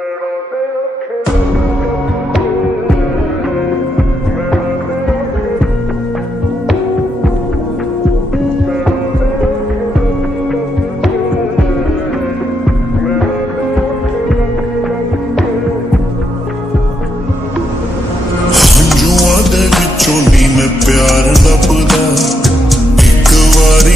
Lord.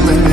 family.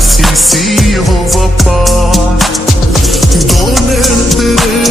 सी हो दो तेरे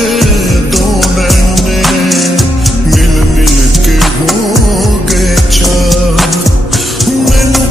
मिल मिल के हो गए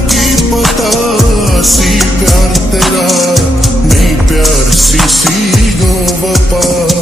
की सी प्यार तेरा, नहीं प्यार सी सी गो बापा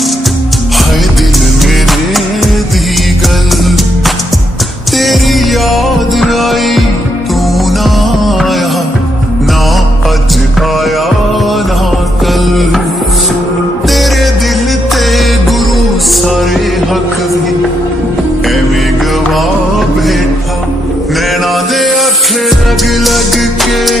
ਲੱਗ ਕੇ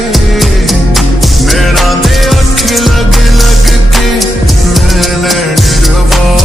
ਨੈਣਾ ਦੇ ਅੱਖ ਲੱਗ ਲੱਗ ਕੇ, ਮੈਂ ਲੈਣ ਰਵਾ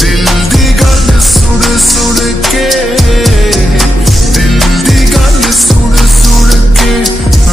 ਦਿਲ ਦੀ ਗੱਲ ਸੁਣ ਸੁਣ ਕੇ, ਦਿਲ ਦੀ ਗੱਲ ਸੁਣ ਸੁਣ ਕੇ,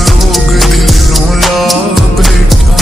ਲੋਕ ਦਿਲ ਨੂੰ ਲਾ ਬੈਠਾ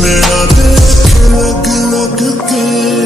ਨੈਣਾ ਦੇ ਅੱਖ ਲੱਗ ਲੱਗ ਕੇ।